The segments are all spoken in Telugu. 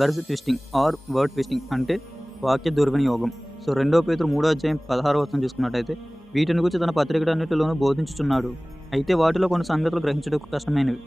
Verse twisting or word twisting అంటే వాక్య దుర్వినియోగం సో రెండో పేతురు మూడో అధ్యాయం పదహారో వచనం చూసుకున్నట్టయితే వీటిని గురించి తన పత్రికలన్నిటిలోనూ బోధించుచున్నాడు. అయితే వాటిలో కొన్ని సంగతులు గ్రహించడానికి కష్టమైనవి.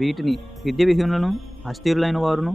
వీటిని విద్య విహీనులను అస్థిరులైన వారును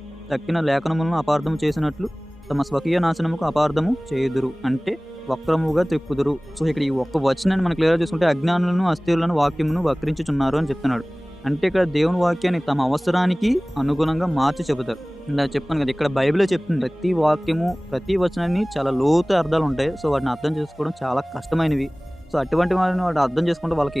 తక్కిన లేఖనములను అపార్థం చేసినట్లు తమ స్వకీయ నాశనముకు అపార్థము చేయుదురు అంటే వక్రముగా త్రిప్పుదురు సో ఇక్కడ ఈ ఒక్క వచనాన్ని మనం క్లియర్ చేసుకుంటే అజ్ఞానులను అస్థిరులను వాక్యమును వక్రించుచున్నారు అని చెప్తున్నాడు. అంటే ఇక్కడ దేవుని వాక్యాన్ని తమ అవసరానికి అనుగుణంగా మార్చి చెబుతారు. ఇందా చెప్పాను కదా ఇక్కడ బైబిలే చెప్తుంది ప్రతి వాక్యము ప్రతి వచనాన్ని చాలా లోతు అర్థాలు ఉంటాయి. సో వాటిని అర్థం చేసుకోవడం చాలా కష్టమైనవి. సో అటువంటి వారిని వాడు అర్థం చేసుకుంటే వాళ్ళకి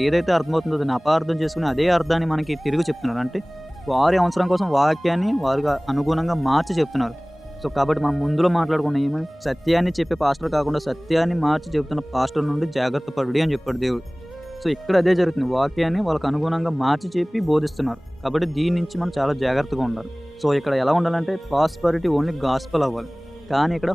ఏదైతే అర్థమవుతుందో దాన్ని అపార్థం చేసుకుని అదే అర్థాన్ని మనకి తిరిగి చెప్తున్నారు. అంటే వారి అవసరం కోసం వాక్యాన్ని వారిగా అనుగుణంగా మార్చి చెప్తున్నారు. సో కాబట్టి మనం ముందులో మాట్లాడుకున్న ఏమి? సత్యాన్ని చెప్పే పాస్టర్ కాకుండా సత్యాన్ని మార్చి చెబుతున్న పాస్టర్ నుండి జాగ్రత్త పడుడి అని చెప్పాడు దేవుడు. సో ఇక్కడ అదే జరుగుతుంది. వాక్యాన్ని వాళ్ళకి అనుగుణంగా మార్చి చెప్పి బోధిస్తున్నారు. కాబట్టి దీని నుంచి మనం చాలా జాగ్రత్తగా ఉండాలి. సో ఇక్కడ ఎలా ఉండాలంటే ప్రాస్పరిటీ ఓన్లీ గాస్పల్ అవ్వాలి. కానీ ఇక్కడ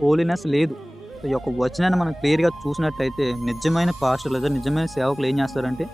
హోలీనెస్ లేదు. సో ఈ యొక్క వచనాన్ని మనం క్లియర్గా చూసినట్టయితే నిజమైన పాస్టర్లు లేదా నిజమైన సేవకులు ఏం చేస్తారంటే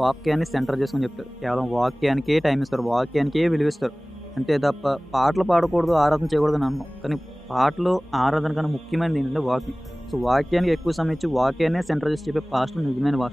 వాక్యాన్ని సెంటర్ చేసుకొని చెప్తారు. కేవలం వాక్యానికే టైం ఇస్తారు. వాక్యానికే విలువిస్తారు అంతే తప్ప పాటలు పాడకూడదు ఆరాధన చేయకూడదు అని అన్నాం కానీ పాటలు ఆరాధన కన్నా ముఖ్యమైనది ఏంటంటే వాక్యం. సో వాక్యానికి ఎక్కువ సమయం ఇచ్చి వాక్యాన్నే సెంటర్ చేసి చెప్పే పాస్టర్ నిజమైన భాష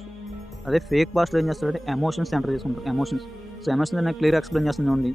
అదే ఫేక్ భాషలో ఏం చేస్తారంటే ఎమోషన్స్ సెంటర్ చేసుకుంటారు ఎమోషన్స్. సో ఎమోషన్స్ నేను క్లియర్ ఎక్స్ప్లెయిన్ చేస్తుంది చూడండి.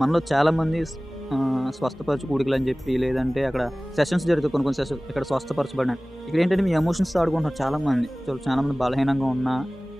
మనలో చాలామంది స్వస్థపరచు కూడికలు అని చెప్పి లేదంటే అక్కడ సెషన్స్ జరుగుతాయి కొన్ని కొన్ని సెషన్స్ ఇక్కడ స్వస్థపరచబడినాయి ఇక్కడ ఏంటంటే మీ ఎమోషన్స్ ఆడుకుంటున్నారు చాలామంది. చాలామంది బలహీనంగా ఉన్నా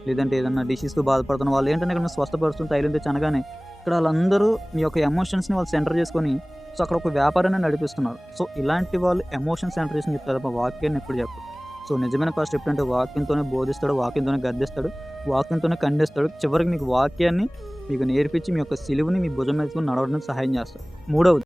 లేదంటే ఏదన్నా డిసీజ్తో బాధపడుతున్న వాళ్ళు ఏంటంటే ఇక్కడ స్వస్థపరుస్తుంది తైలం చనగానే ఇక్కడ వాళ్ళందరూ మీ యొక్క ఎమోషన్స్ని వాళ్ళు సెంటర్ చేసుకొని సో అక్కడ ఒక వ్యాపారాన్ని నడిపిస్తున్నారు. సో ఇలాంటి వాళ్ళు ఎమోషన్ సెంటర్ చేసి చెప్తారు వాక్యాన్ని ఎప్పుడు చెప్పారు. సో నిజమైన ఫస్ట్ ఎప్పుడంటే వాక్యంతోనే బోధిస్తాడు వాక్యంతోనే గద్దిస్తాడు వాక్యంతోనే ఖండిస్తాడు. చివరికి మీకు వాక్యాన్ని మీకు నేర్పించి మీ యొక్క సిలువుని మీ భుజం మీద నడవడానికి సహాయం చేస్తాడు. మూడవది